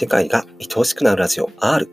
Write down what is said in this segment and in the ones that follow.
世界が愛おしくなるラジオ R。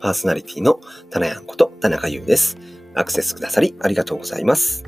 パーソナリティのタナヤンこと田中優です。アクセスくださりありがとうございます。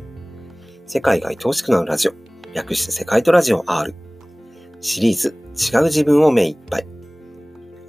世界が愛おしくなるラジオ、略して世界とラジオ R。シリーズ、違う自分を目いっぱい。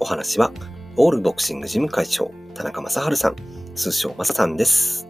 お話は、オールボクシングジム会長、田中正治さん、通称マサさんです。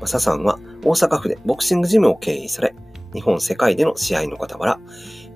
マサさんは大阪府でボクシングジムを経営され、日本世界での試合の傍ら、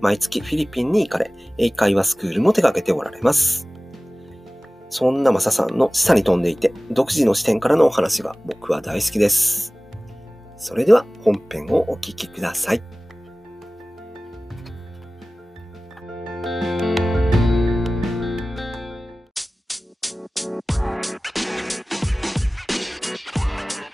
毎月フィリピンに行かれ、英会話スクールも手掛けておられます。そんなマサさんの示唆に飛んでいて、独自の視点からのお話が僕は大好きです。それでは本編をお聴きください。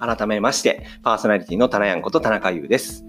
改めまして、パーソナリティのタナヤンこと田中優です。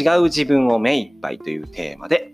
違う自分を目いっぱいというテーマで、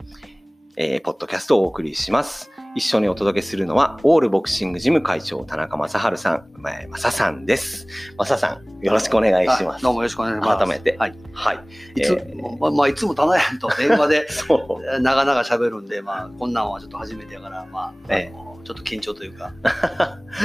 えーポッドキャストをお送りします。一緒にお届けするのは、オールボクシングジム会長、田中正治さん、まあまささんです。まささん、よろしくお願いします。どうもよろしくお願いします。改めて。はい。はい。いつ、えーまあ、まあ、いつも棚やんと電話で そう。長々喋るんで、まあ、こんなんはちょっと初めてやから、まあ、ええあのちょっと緊張というか。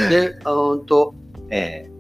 で、あのうんと、え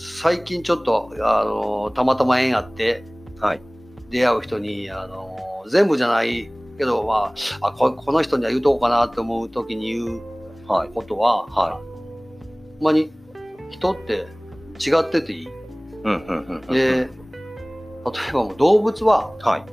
最近ちょっと、あの、たまたま縁あって、ーはい。出会う人に、あの、全部じゃないけど、まあ、あここの人には言うとこうかなって思う時に言うはい。ことは、はほんまに人って違ってていい。うん、うん、うんうん。で、例えばもう動物ははい。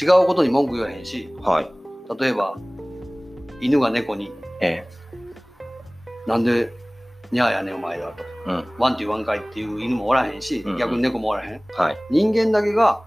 違うことに文句言わへんし、はい。例えば犬が猫にえ「なんでにゃーやねんお前だ」とーうん。「ワンって言わんかい」っていう犬もおらへんし、うんうん逆に猫もおらへんはい。人間だけが、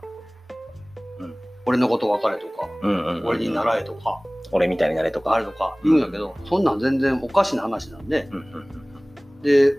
うん俺のこと分かれとか、うん、うんうん。俺に習えとか、俺みたいになれとか。あれとか言うんやけど、そんなん全然おかしな話なんでうん、うん、うんで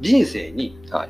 人生にうん。はい。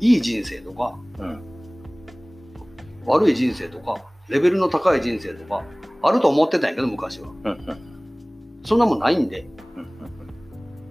いい人生とかうん。悪い人生とかレベルの高い人生とかあると思ってたんやけど昔はうん、うん。そんなもんないんでうんうん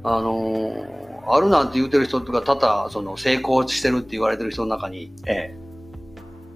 あのーあるなんて言うてる人とか多々その成功してるって言われてる人の中にえ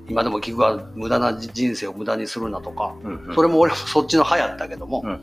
今でも聞くが無駄な人生を無駄にするなとかーうんうん。それも俺もそっちの派やったけども、うんうん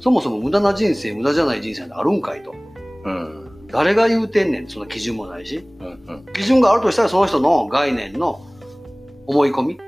そもそも無駄な人生無駄じゃない人生ってあるんかいと。うん。誰が言うてんねんその基準もないし。うんうん。基準があるとしたらその人の概念の思い込み。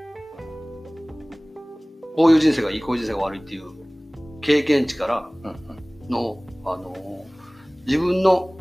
こういう人生がいいこういう人生が悪いっていう経験値からうんの、あのー自分の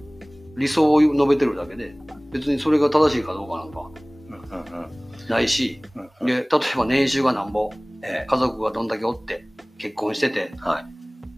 理想を述べてるだけで別にそれが正しいかどうかなんかないしで例えば年収がなんぼえ家族がどんだけおって結婚しててーはい。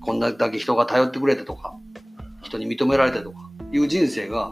こんだけ人が頼ってくれてとか人に認められてとかいう人生が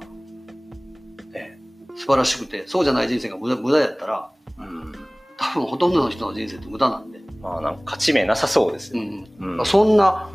え素晴らしくてそうじゃない人生が無駄無駄やったらーうん。多分ほとんどの人の人生って無駄なんで、まあなんか勝ち目なさそうですよ。うん。うん。そんな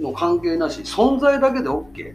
の関係なし存在だけで OK っ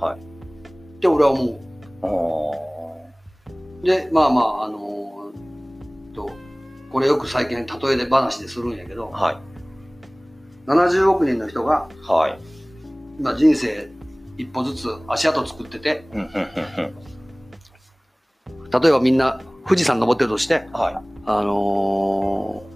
はい。て俺は思おうでまあまああのーとこれよく最近例えで話でするんやけどーはい。70億人の人がはい。今人生一歩ずつ足跡作っててうんうんうん例えばみんな富士山登ってるとしてうんはい。あのー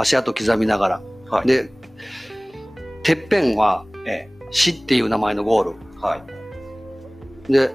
足跡刻みながら、はい。でてっぺんはえ死っていう名前のゴール。ーはい。で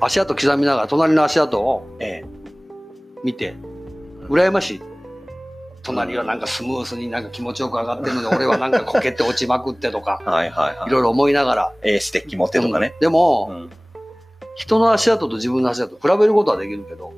足跡刻みながら隣の足跡をえ見て羨ましい。隣はなんかスムースになんか気持ちよく上がってるのに 俺はなんかこけて落ちまくってとかーはいはいはい。いろいろ思いながら。ええステッキ持ってとかね。うん。でも、うん。人の足跡と自分の足跡比べることはできるけど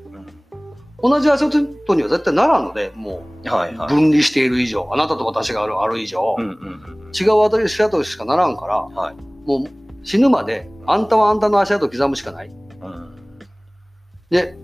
同じ足跡には絶対ならんのでもうはいはい。分離している以上あなたと私があるある以上、うんうんうん違う足跡しかならんからはい。もう死ぬまであんたはあんたの足跡刻むしかないうんで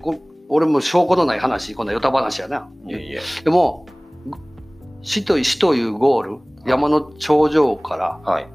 こ俺も証拠のない話こんなヨタ話やないえいえ。でも死と死というゴール山の頂上からはい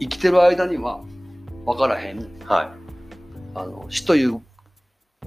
生きてる間には分からへんはい。あの死という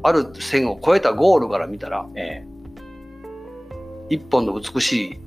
ある線を越えたゴールから見たらえ一本の美しい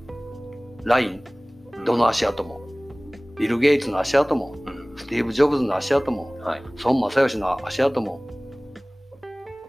ラインえどの足跡もビル・ゲイツの足跡もうんスティーブ・ジョブズの足跡もはい。孫正義の足跡も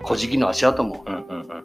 古事記の足跡も。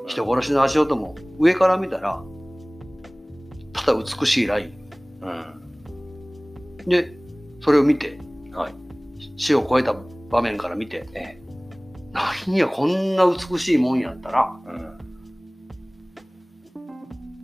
人殺しの足跡も上から見たらただ美しいラインうん。でそれを見てはい。死を超えた場面から見てええ。何やこんな美しいもんやったらうん。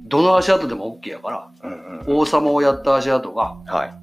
どの足跡でも OK やからうんうん。王様をやった足跡がはい。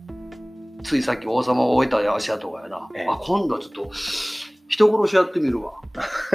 ついさっき王様を終えた足跡がやな、ええあ今度はちょっと人殺しやってみるわ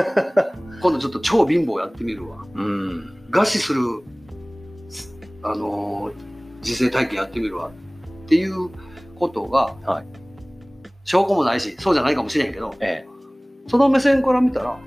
今度ちょっと超貧乏やってみるわうん。餓死するあのー人生体験やってみるわっていうことが、はい証拠もないしそうじゃないかもしれんけどええ。その目線から見たら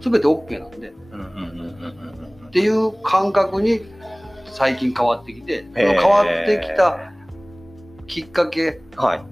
全て OK なんでっていう感覚に最近変わってきて、変わってきたきっかけうん。はい。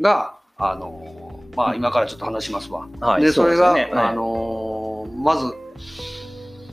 が、あのーまあ今からちょっと話しますわ。はい。で、それが、うですよねあのーまず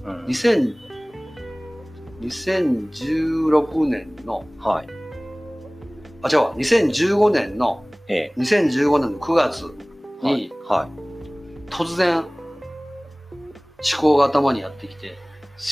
うん2000 2016年の、はい。あ、違うわ、2015年の、ええ。2015年の9月に、はい。突然、思考が頭にやってきて、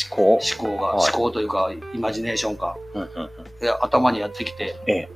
思考？思考が、はい思考というか、イマジネーションか、うんうんうん。頭にやってきて、ええ。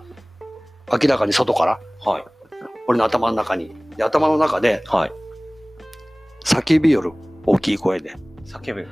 明らかに外から、はい。俺の頭の中に、で頭の中ではい。叫びよる、大きい声で、叫ぶ。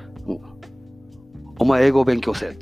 お前英語勉強せえ。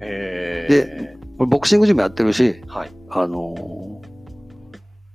えで俺ボクシングジムやってるし、はい。あのー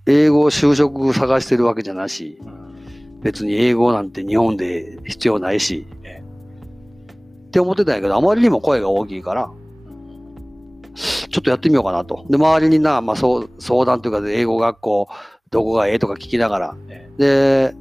英語就職探してるわけじゃなし、うん。別に英語なんて日本で必要ないし、えって思ってたんやけど、あまりにも声が大きいから、ちょっとやってみようかなと。で、周りにな、まあ、そう相談というか、英語学校、どこがええとか聞きながら、えで、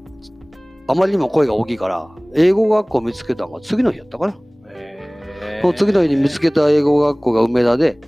あまりにも声が大きいから、英語学校見つけたのが次の日やったかな。え。その次の日に見つけた英語学校が梅田で、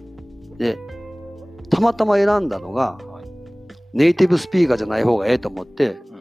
で、たまたま選んだのが、はいネイティブスピーカーじゃない方がええと思って、うん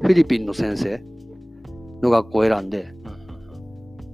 フィリピンの先生の学校を選んで、う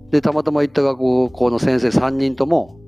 んで、たまたま行った学校の先生3人とも。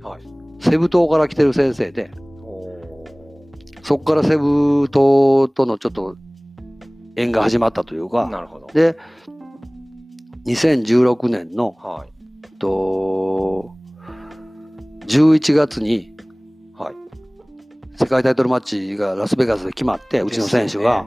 セブ島から来てる先生で、おそこからセブ島とのちょっと縁が始まったというーか、なるほど。で、2016年の、はい。と、11月にはい。世界タイトルマッチがラスベガスで決まって、うちの選手が。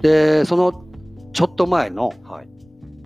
で、そのちょっと前のはい。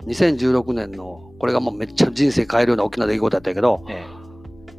2016年の、これがもうめっちゃ人生変えるような大きな出来事だったけど、え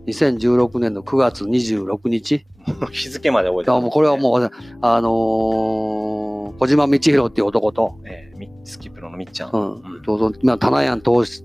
2016年の9月26日、え。日付まで覚えてあもうこれはもう、あのー小島道弘っていう男と、う。ええ。みスキプロのみっちゃん。うんうんどうぞまあ、棚屋通し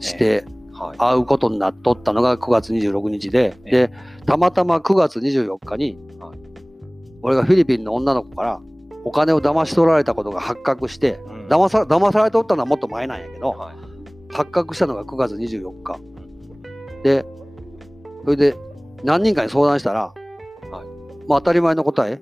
してはい。会うことになっとったのが9月26日で、えで、たまたま9月24日に、はい。俺がフィリピンの女の子からお金を騙し取られたことが発覚して、うん。騙さ騙されとったのはもっと前なんやけど、はい。発覚したのが9月24日。うん。で、それで何人かに相談したら、はい。まあ当たり前の答え、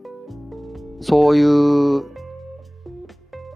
そういう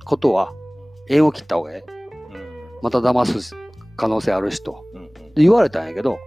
ことは縁を切った方がええ。うん。また騙す可能性あるしと。うんうんで言われたんやけど、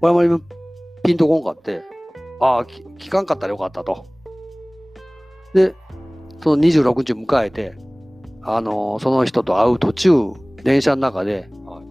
俺あまりピンとこんかって、ああ、き聞かんかったらよかったと。で、その26日を迎えて、あのーその人と会う途中、電車の中で、はい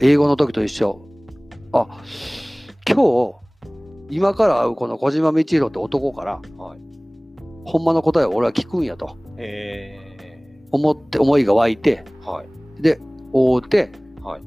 英語の時と一緒。あ、今日、今から会うこの小島道弘って男から、はいほんまの答えを俺は聞くんやとえ思って、思いが湧いて、え。はい。で、会うて、はい。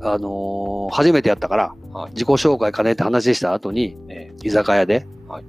あのー初めてやったから、はい。自己紹介かねって話した後に、え居酒屋で、はい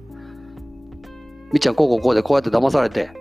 みっちゃんこうこうこうでこうやって騙されて、え。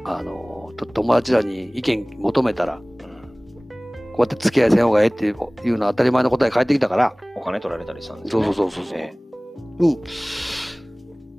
うんあのーと友達らに意見求めたら、うん。うん。こうやって付き合いせん方がええっていういうのは当たり前の答え返ってきたから、お金取られたりしたんですそうね。そうそうそうそう。えうん。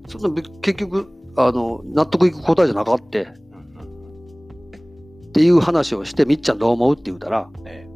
そんなべ結局、あの、納得いく答えじゃなかって、っていう話をして、みっちゃんどう思う？って言うたら、うん。え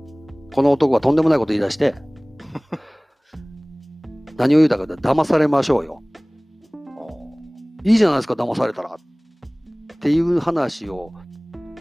この男はとんでもないこと言い出して、何を言うたかというと騙されましょうよ。いいじゃないですか、騙されたら。っていう話を、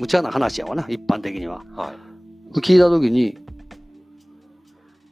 無茶な話やわな、一般的には。ーはい。聞いたときに、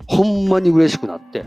ほんまに嬉しくなって、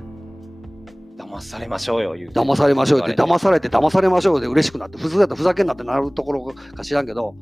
騙騙されましょうよ、言うて騙されましょうって、騙されて騙されましょうで嬉しくなって、普通だふざけんなってなるところか知らんけど、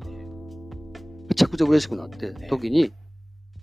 めちゃくちゃ嬉しくなって、え時に、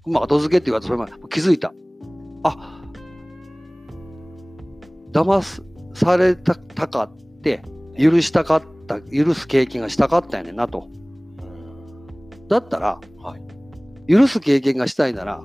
まあ、後付けって言われて、それも気づいた。あ騙すされたたかって、許したかった、許す経験がしたかったんやねんなと。うんだったら、はい許す経験がしたいなら、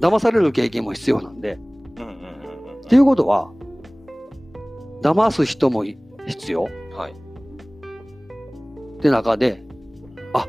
騙される経験も必要なんで、っていうことは、騙す人も必要はい。って中で、あ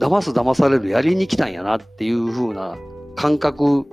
騙す騙されるやりに来たんやなっていう風な感覚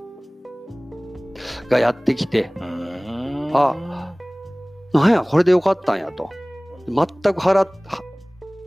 がやってきて、あなんや、これでよかったんやと。全く腹は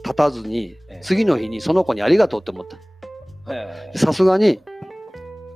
立たずにええ、次の日にその子にありがとうって思った。へさすがに、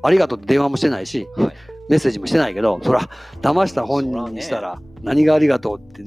ありがとうって電話もしてないし、ーはい。メッセージもしてないけど、そら、騙した本人にしたら、何がありがとうって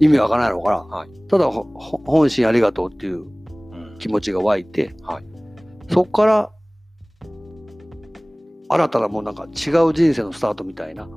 意味わからないのかな。はい。ただ、本心ありがとうっていう気持ちが湧いて、はい。そこから、新たなもうなんか違う人生のスタートみたいな。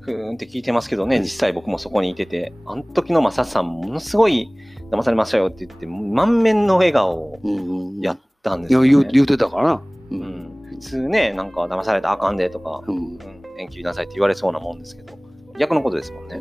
ふーんって聞いてますけどね、うん。実際僕もそこにいてて、あの時のマサさん、ものすごい騙されましたよって言って、満面の笑顔をうんうんうん。やったんですよ、ね。言う言うてたからな。ううん。ん、普通ね、なんか騙されたらあかんでとか、うん。うん、縁切りなさいって言われそうなもんですけど、逆のことですもんね。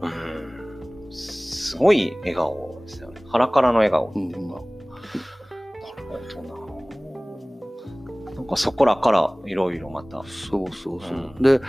うん、すごい笑顔ですよね。腹からの笑顔っていうか。うんなるほどな。なんかそこらからいろいろまた。そうそうそう。うんで、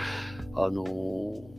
あのー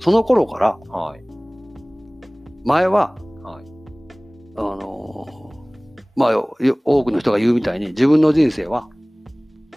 その頃から、はい。前は、はい。あのーまあ多くの人が言うみたいに、自分の人生は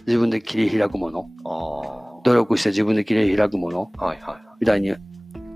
自分で切り開くもの。努力して自分で切り開くもの、はいはい。みたいに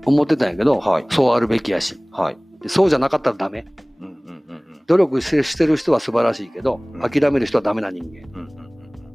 思ってたんやけど、はいそうあるべきやし。はい。でそうじゃなかったらダメ。うんうんうん努力してる人は素晴らしいけど、うん諦める人はダメな人間うん。うんうん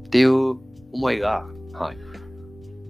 っていう思いがうん。はい。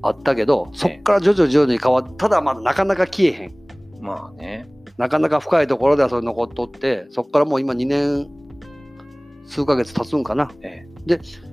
あったけど、そっから徐々に徐々に変わって、ただまだなかなか消えへん。まあね。なかなか深いところではそれ残っとって、そっからもう今2年数ヶ月経つんかな。え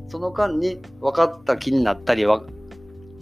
その間に分かった気になったりは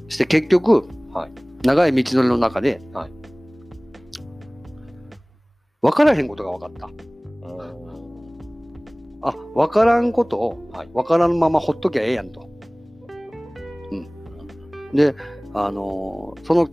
して、結局、はい長い道のりの中で、はい分からへんことが分かった。あ、分からんことをはい分からんままほっときゃええやんと。うん。で、あのーその、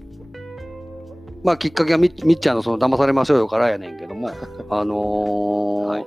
まあきっかけはみみっちゃんのその騙されましょうよからやねんけども、あのーはい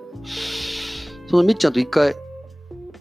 そのみっちゃんと一回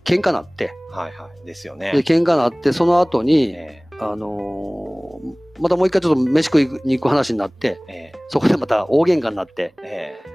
喧嘩なって、はいはい。ですよで、ね。喧嘩なって、その後に、えあのーまたもう一回ちょっと飯食いに行く話になって、え。えそこでまた大喧嘩になって、え。え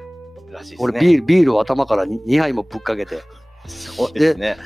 え。らしいね。俺ビール、ビールを頭から2杯もぶっかけて、そうですね。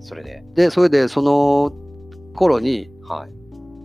それで。で、それでその頃に、はい。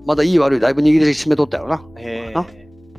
まだいい悪いだいぶ握りしめとったよな。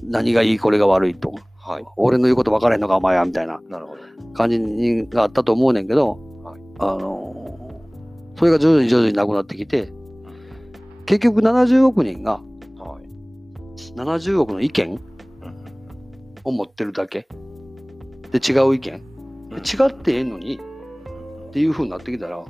何がいいこれが悪いと。はい。俺の言うこと分からへんのかお前はみたいな。感じにがあったと思うねんけど、はいあのーそれが徐々に徐々になくなってきて、結局70億人がはい。70億の意見うんを持ってるだけ。で違う意見、うん。違ってええのにっていう風になってきたらあ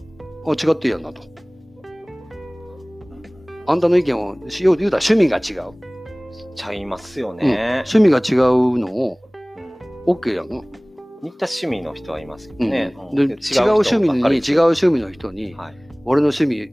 違ってええやんなと。あんたの意見をしようと言うたら趣味が違う、ちゃいますようん。ね。趣味が違うのをうん OK やんな、似た趣味の人はいますけうん。どね。でうん違う趣味に違う趣味の人に、はい。俺の趣味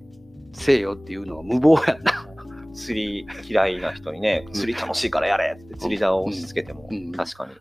せえよっていうのは無謀やんな。釣り嫌いな人にね、釣り楽しいからやれって釣り竿を押し付けてもうん、確かに。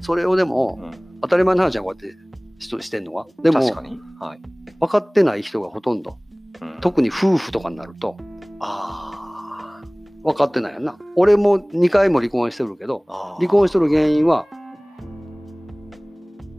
それをでも、うん当たり前の話じゃん、こうやってししてんのは。でも確、かに。はい。分かってない人がほとんど。うん特に夫婦とかになると、あ分かってないやんな。俺も2回も離婚してるけど。離婚しとる原因は、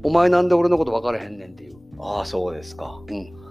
お前なんで俺のこと分からへんねんっていう。ああ、そうですか。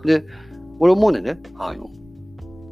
で、俺思うねんね。はいあの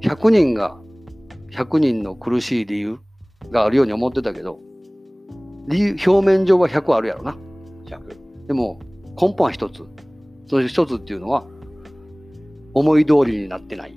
100人が、100人の苦しい理由があるように思ってたけど、理由、表面上は100あるやろな。100。でも根本は一つ。その一つっていうのは、思い通りになってない。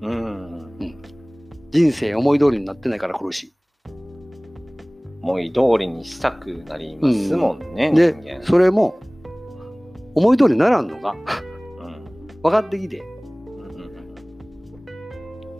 うん。人生思い通りになってないから苦し思い通りにしたくなりますもんね、い。で人間。、それも、思い通りにならんのがうん 分かってきて、うんうん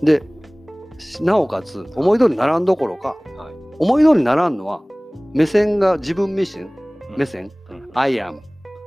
で、なおかつ思い通りにならんどころかはい。思い通りにならんのは目線が自分目線うん。目線、うん。I am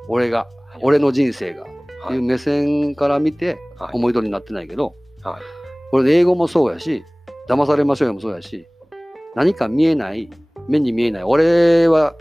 俺が俺の人生が、はい。いう目線から見てはい。思い通りになってないけど、はい。これ英語もそうやし騙されましょうよもそうやし何か見えない目に見えない俺は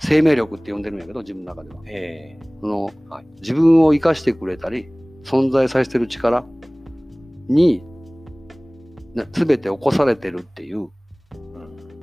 生命力って呼んでるんやけど自分の中では。え。その、はい。自分を生かしてくれたり存在させてる力にな全て起こされてるっていう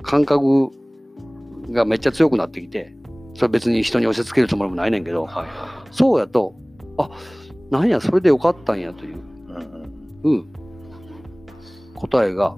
感覚がめっちゃ強くなってきてそれ別に人に押し付けるつもりもないねんけどはいはそうやとあなんやそれでよかったんやという、い。うんうん。うん、答えが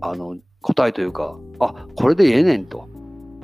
あの答えというかあこれでええねんと。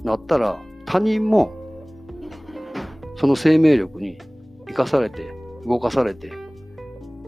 なったら他人もその生命力に生かされて動かされて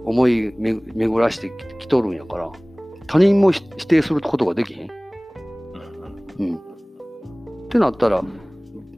思いめ巡らしてききとるんやから他人もひ否定することができへん？うんうんうん、ってなったら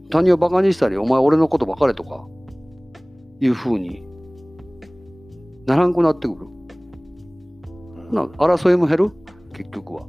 他人をバカにしたりお前俺のことばかれとかいうふうにならんくなってくる。な争いも減る？結局は。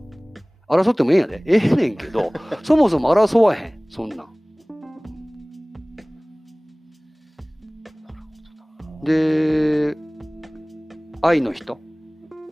争ってもええんやで。ええねんけど、そもそも争わへん、そんなん。で、愛の人。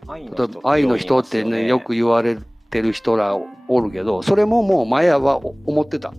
愛例えば愛の人ってね、よく言われてる人らおるけど、それももう前は思ってた。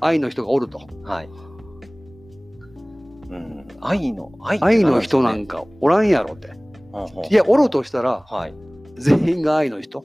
愛の人がおると。はい。うん。愛の、愛って愛の人な何んかおらんやろって。いや、おるとしたら、はい。全員が愛の人。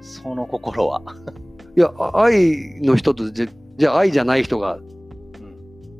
その心は。いや、あ愛の人とじゃ、じゃあ愛じゃない人が、うん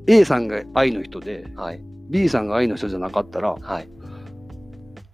A さんが愛の人で、はい。B さんが愛の人じゃなかったら、はい。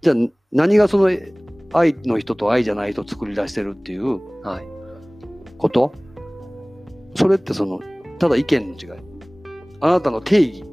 じゃあ何がその愛の人と愛じゃない人を作り出してるっていうはい。こと？それってその、ただ意見の違い。あなたの定義。うん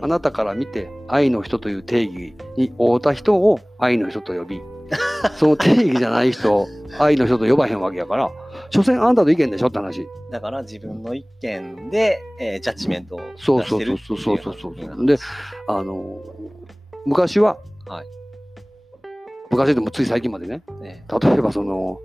あなたから見て愛の人という定義に合うた人を愛の人と呼び、その定義じゃない人を愛の人と呼ばへんわけやから、所詮あなたの意見でしょって話。だから自分の一見で、えージャッジメントを出そうそうしてるそうそうそうそうっていそう。で、あの、昔は、はい昔でもつい最近までね、ね例えばその、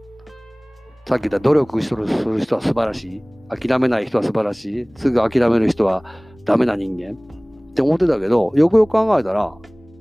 さっき言った努力しとるする人は素晴らしい。諦めない人は素晴らしい。すぐ諦める人はダメな人間って思ってたけど、よくよく考えたら、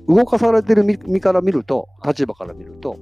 動かされてる身身から見ると、立場から見ると、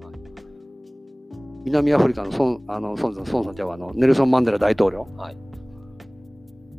南アフリカのソン、あの、ソンさん、ソンさんちゃあの、ネルソン・マンデラ大統領。はい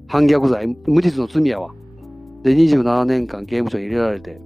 反逆罪、無実の罪やわ。で、27年間刑務所に入れられて、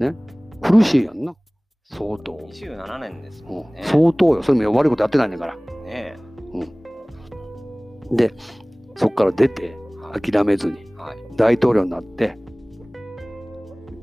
ね、苦しいやんな。相当。27年ですもんね。相当よ。それも悪いことやってないんだから。ねで、そこから出て、はい諦めずに、はい。大統領になって、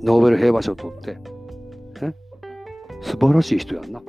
ノーベル平和賞取って、ね、素晴らしい人やんな。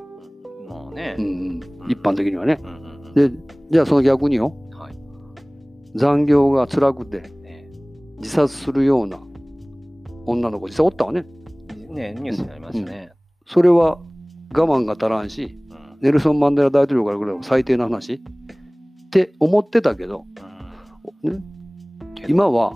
まあねうん。うん、一般的にはね。うんうんうんで、じゃあその逆によ、はい。残業が辛くてね自殺するような女の子実際おったわね。ねニュースになりましたね。それは我慢が足らんし、うんネルソン・マンデラ大統領からぐらいは最低な話って思ってたけど、うんね、今は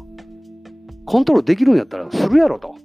コントロールできるんやったらするやろと。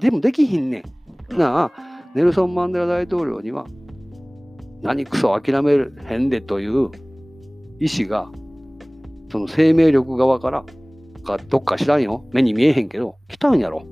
でもできひんねうんん。なあ、ネルソン・マンデラ大統領には何クソ諦めへんでという意志が、その生命力側から、かどっか知らんよ。目に見えへんけど、来たんやろ。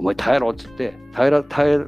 お前耐えろっつって、耐えら、耐え、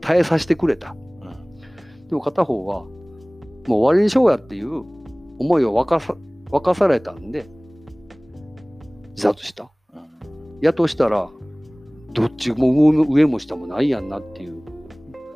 耐えさせてくれた。うんでも片方は、もう終わりにしようやっていう思いを沸かさ沸かされたんで、自殺した。うんやとしたら、どっちも上も下もないやんなっていう。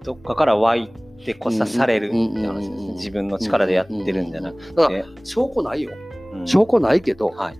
どっかから湧いてこさされるって話ですね。自分の力でやってるんじゃなくて。証拠ないよ。うん証拠ないけど、はい。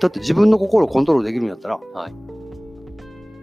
だって自分の心をコントロールできるんやったら、はい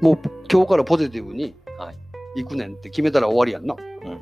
もう今日からポジティブにはい行くねんって決めたら終わりやんな。うんうんうん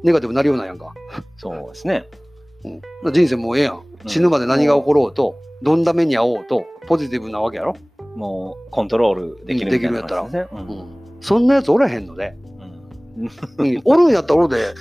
ネガティブになるようなんやんか。そうですね。うん、人生もうええやん。死ぬまで何が起ころうと、どんな目に遭おうと、ポジティブなわけやろ。もうコントロールできるみたいな話ですね。ううんんそんなやつおらへんので、うんうん、おるんやったらおるで、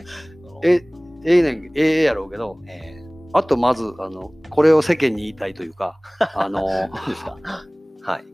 え、ええねん、ええやろうけど、えあとまず、あの、これを世間に言いたいというか、あの、はい。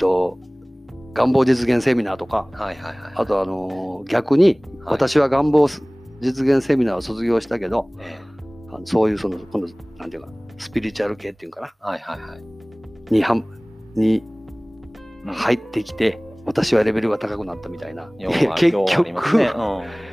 と、願望実現セミナーとか、はいはいはい。あとあのー逆に、はい私は願望実現セミナーを卒業したけど、ええあのそういうその、今度、なんていうか、スピリチュアル系っていうかな、はいはいはい。にはんにうん入ってきて、私はレベルが高くなったみたいな。結局、ね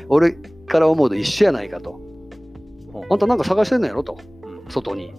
俺から思うと一緒やないかと。うんあんたなんか探してんのやろと、うん外に。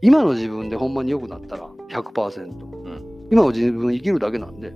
今の自分でほんまに良くなったら100%。ん今の自分生きるだけなんで、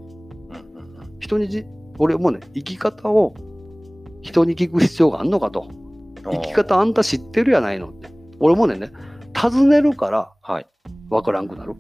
人にじ、俺もうね、生き方を人に聞く必要があんのかと。うん生き方あんた知ってるやないのって。俺もね、ね尋ねるからはい。分からんくなる。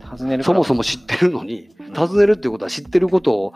尋ねるそもそもも知ってるのに、うん尋ねるっていうことは知ってることを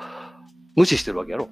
無視してるわけやろ。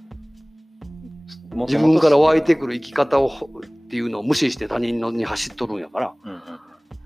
自分から湧いてくる生き方をっていうのを無視して他人のに走っとるんやから。うんうん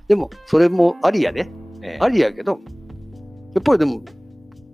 でも、それもありやで。ええありやけど、やっぱりでも、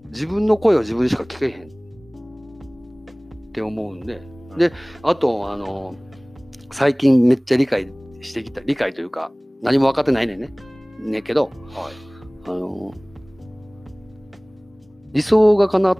自分の声は自分しか聞けへんって思うんで、で、あと、あの、最近めっちゃ理解してきた、理解というか、何も分かってないねんね。ねんけど、はい。あの、理想が叶う、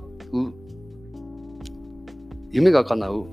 夢が叶う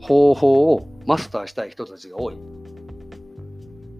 方法をマスターしたい人たちが多い。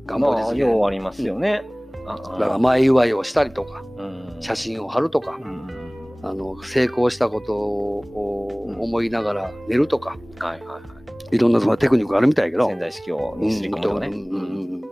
願望まあ、実現。ようありますよね。あだから前祝いをしたりとか、うん。写真を貼るとかう、ん。あの成功したことをうん。思いながら寝るとか、はいはいはい。ろんなそのテクニックがあるみたいやけど、潜在意識をにすり込むとかね。うん。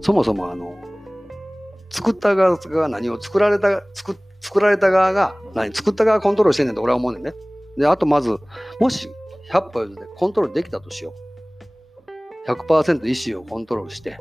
そもそもあの作った側が何を作られた作作られた側が何作った側がコントロールしてんねんと俺は思うねんね。であとまずもし100歩譲ってコントロールできたとしよう。100%意思をコントロールして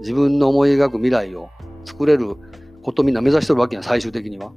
自分の思い描く未来を作れることみんな目指してるわけやん最終的には。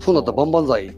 そうなったら万々歳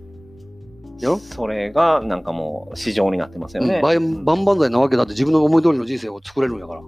やろ？それがなんかもう市場になってますよね。うん、万万々歳なわけだって自分の思い通りの人生を作れるんやから。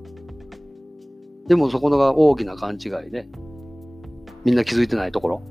でもそこが大きな勘違いで、みんな気づいてないところ。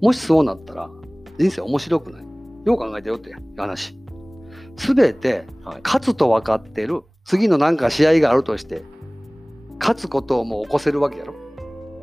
もしそうなったら、人生面白くない。よう考えてよって話。すべてはい勝つと分かってる、次のなんか試合があるとして、勝つことをもう起こせるわけやろ。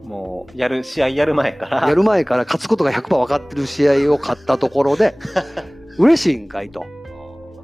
もうやる試合やる前からやる前から勝つことが100%分かってる試合を勝ったところで、嬉しいんかいと。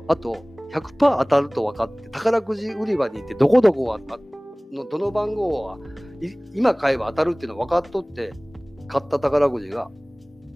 あと、100%当たると分かって、宝くじ売り場に行って、どこどこはあの、どの番号はい今買えば当たるっていうの分かっとって、買った宝くじが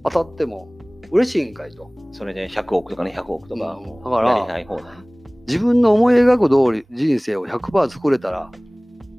当たっても嬉しいんかいと。それで100億とかね100億とかうんもだから。自分の思い描く通り人生を100%作れたら、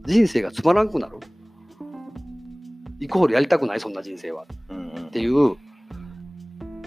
人生がつまらんくなる。イコールやりたくない、そんな人生は。うんうんっていう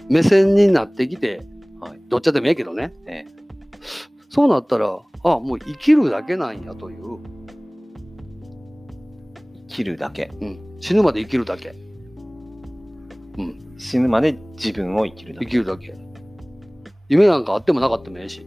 目線になってきて、はいどっちでもええけどね。えそうなったら、あもう生きるだけなんやという、生きるだけうん、死ぬまで生きるだけ。死ぬまで自分を生きるだけ。生きるだけ。夢なんかあってもなかったもええし。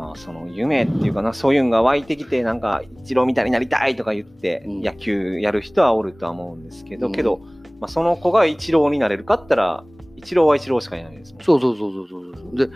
うんうん。まあその夢っていうかなそういうのが湧いてきてなんか一郎みたいになりたいとか言ってうん野球やる人はおるとは思うんですけど、うんけど、まあ、その子が一郎になれるかったら一郎は一郎しかいないですもん。そうそうそうそうそうそう。で、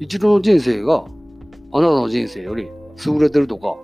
一度の人生があなたの人生より優れてるとか、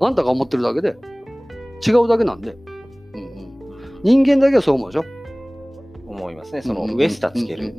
あんたが思ってるだけで違うだけなんで。うんうん。人間だけはそう思うでしょ？思いますね。その上下つける。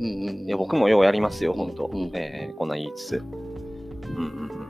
僕もようやりますよ、本当、うんえーこんなん言いつつ。うんうんうん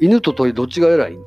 犬と鳥どっちが偉い、う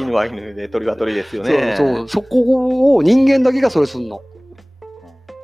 ん、犬は犬で鳥は鳥ですよね。そうそうそこを人間だけがそれすんの。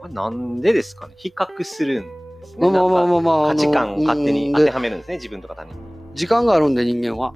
あなんでですかね比較するんですね。まあまあまあまあ価値観を勝手に当てはめるんですね、自分とか他人に。時間があるんで人間は。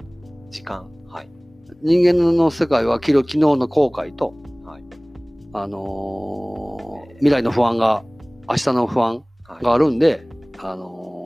時間。はい。人間の世界は昨日昨日の後悔と、はいあのー未来の不安が明日の不安はいがあるんで、あのー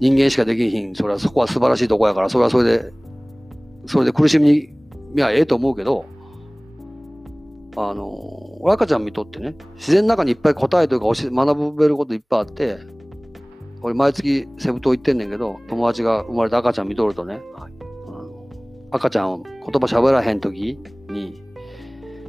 人間しかできひん。それはそこは素晴らしいとこやからそれはそれでそれで苦しみにいやええと思うけどあのー俺赤ちゃん見とってね自然の中にいっぱい答えというか教え学べることいっぱいあって俺毎月セブ島行ってんねんけど友達が生まれた赤ちゃん見とるとね、はい。赤ちゃん言葉喋らへん時に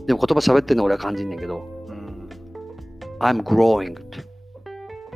でも言葉喋ってんの俺は感じんねんけどうん「I'm growing」って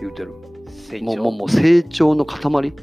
言うてるもうもうもう成長の塊？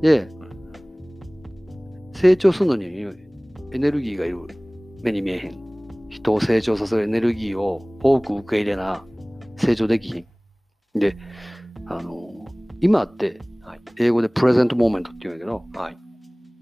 で成長するのにエネルギーがいる目に見えへん人を成長させるエネルギーを多く受け入れな成長できひん。で、あの、今ってはい英語でプレゼントモーメントって言うんやけど、はい。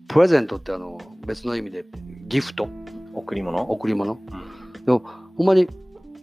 プレゼントってあの別の意味でギフト、贈り物？贈り物。うん。でもほんまに、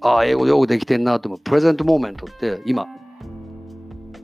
ああ、英語よくできてんなと思う。プレゼントモーメントって今、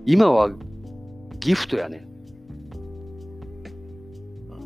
今はギフトやね。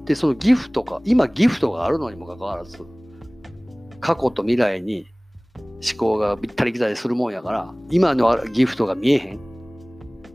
で、そのギフトか、今ギフトがあるのにもかかわらず、過去と未来に思考がぴったり来たりするもんやから、今のギフトが見えへん。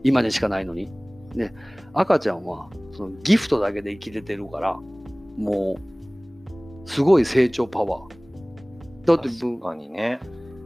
今にしかないのに。で、赤ちゃんはそのギフトだけで生きれてるから、もう、すごい成長パワー。だって確かにね。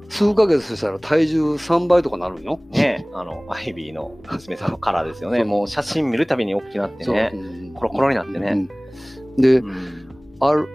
数ヶ月したら体重3倍とかなるんよ。ね、あの、アイビーの娘さんのカラーですよね。もう写真見るたびに大きくなってね。うんコロコロになってね。うんで、うん。ある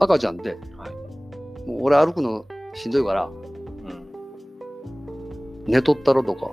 赤ちゃんって、はいもう俺歩くのしんどいからうん。寝とったろとか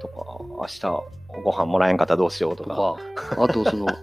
とか、明日ご飯もらえんかったらどうしようととか。かあとそのもう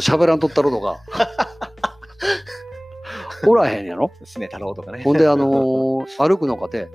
喋らんとったろとか おらへんやろ？すね太郎とかね。ほんであのー 歩くのかて、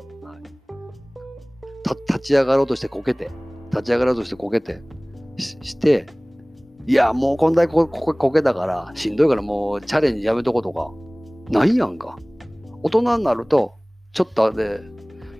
立ち上がろうとしてこけて。立ち上がろうとしてこけて。しして。いやもうこんだけこここけたからしんどいからもうチャレンジやめとことか。ないやんか。大人になるとちょっとで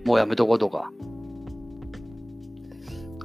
もうやめとことか。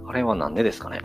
あれはなんでですかね？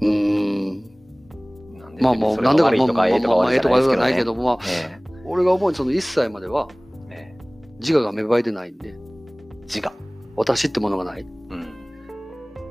うーん。なんでまあもうなんでかまあ悪いとかええとかまあまあええとか悪いはないけど。どまあえ俺が思うにその1歳まではええ自我が芽生えてないんでえ自我。私ってものがないうん。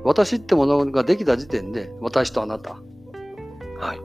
私ってものができた時点で私とあなたはい。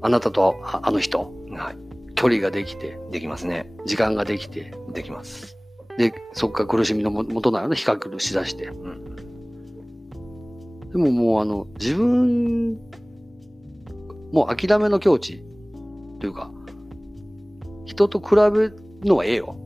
あなたとああの人はい。距離ができてできますね。時間ができてできます。でそっから苦しみのも元なのね比較しだしてうん。でももうあの自分もう諦めの境地というか人と比べるのはええよ。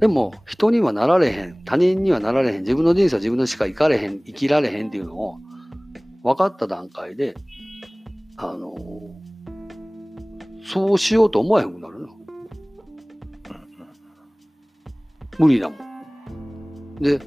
でも人にはなられへん。他人にはなられへん。自分の人生は自分のしか生かれへん。生きられへんっていうのを分かった段階であのそうしようと思わへんくなるの。無理だもん。で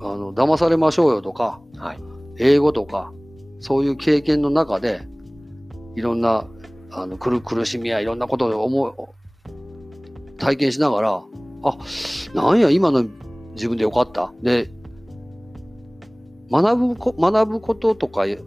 あの騙されましょうよとかはい。英語とかそういう経験の中でいろんなあの苦苦しみやいろんなことを思う体験しながらあなんや今の自分でよかったで学ぶこ学ぶこととかき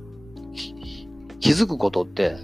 気づくことって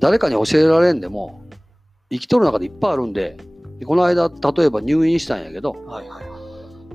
誰かに教えられんでも生きとる中でいっぱいあるんででこの間例えば入院したんやけどはいはい。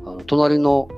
あの隣の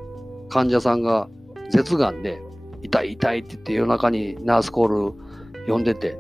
患者さんが舌がんで痛い痛いって言って夜中にナースコール呼んでて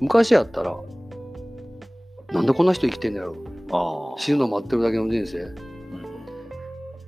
昔やったらなんでこんな人生きてんのやろ。死ぬの待ってるだけの人生うん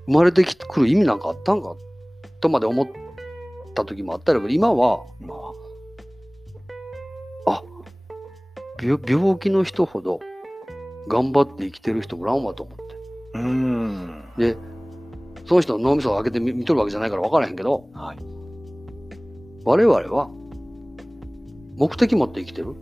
生まれてきてくる意味なんかあったんかとまで思った時もあったけど今は今は。病病気の人ほど頑張って生きてる人おらんわと思ってうーん。でその人の脳みそを開けて見見とるわけじゃないから分からへんけどはい。我々は目的持って生きてる？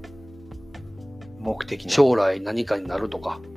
目的ね。将来何かになるとか、うん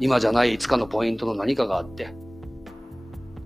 今じゃないいつかのポイントの何かがあって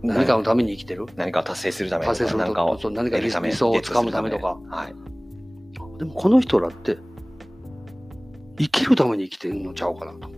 何かのために生きてる？何かを達成するため達成する何かを何か理想をつかむためとか。はい。でもこの人らって生きるために生きてんのちゃうかなと。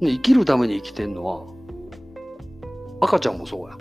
で生きるために生きてんのは赤ちゃんもそうや。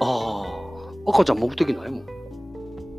あ赤ちゃん目的ないもん。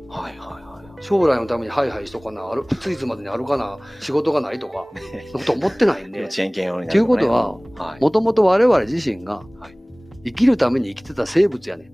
はいはい。将来のためにハイハイしとかなあるついつまでにあるかな仕事がないとかそんなこと思ってないんで幼稚園系用になということははい。もともと我々自身がはい生きるために生きてた生物やねん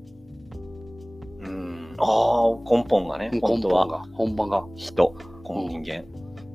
うん。ああ、根本がね、根本当は本が本番が人、人間。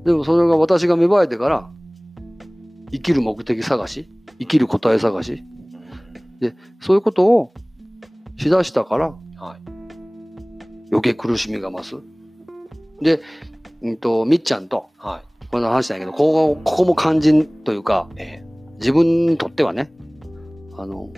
でもそれが私が芽生えてから生きる目的探し生きる答え探しうんそういうことをしだしたからはい。余計苦しみが増す。で、うんと、みっちゃんとはい。この話なんやけど、ここここも肝心というか、え自分にとってはね、あの、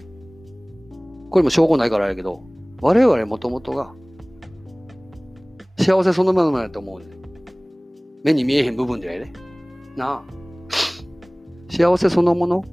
これも証拠ないからやけど、我々もともとが幸せそのものやと思うねん目に見えへん部分でやね。なあ。幸せそのもの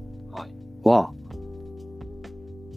は、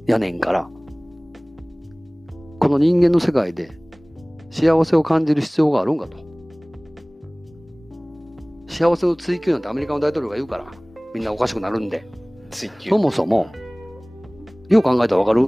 やねんから、この人間の世界で幸せを感じる必要があるんかと。幸せの追求なんてアメリカの大統領が言うから、みんなおかしくなるんで。追求そもそも、よう考えたらわかる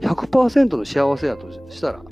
?100% の幸せやとしたら、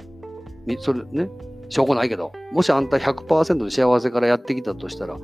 みそれね、証拠ないけど、もしあんた100%の幸せからやってきたとしたら、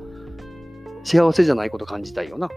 幸せじゃないこと感じたいよな。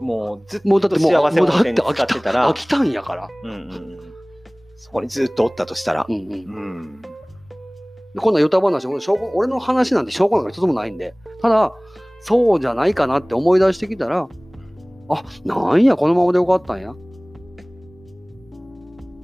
もうずっもうだってもう、幸せを手に使て飽きた、ってたら飽、きたんやから。うんうんうんそこにずっとおったとしたらう、んうん。うん。でこんなヨタ話、俺証拠俺の話なんて証拠なんか一つもないんで、ただ、そうじゃないかなって思い出してきたら、あ、なんや、このままでよかったんや。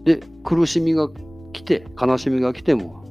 で、苦しみが来て、悲しみが来ても、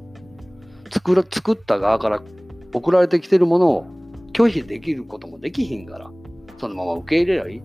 作ら作った側から送られてきてるものを拒否できることもできひんから、そのまま受け入れりゃいい。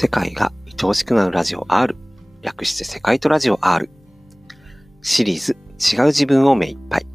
世界が愛おしくなるラジオ R。略して世界とラジオ R。シリーズ違う自分を目いっぱい。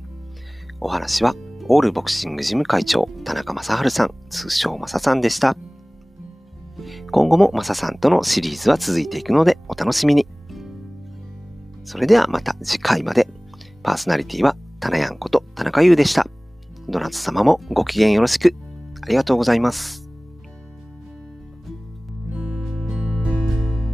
お話は、オールボクシング事務会長、田中正治さん、通称正さんでした。今後も正さんとのシリーズは続いていくので、お楽しみに。それではまた次回まで。パーソナリティは、タナヤンこと田中優でした。どなた様もご機嫌よろしく。ありがとうございます。